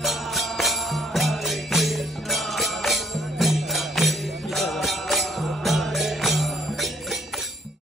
Bye.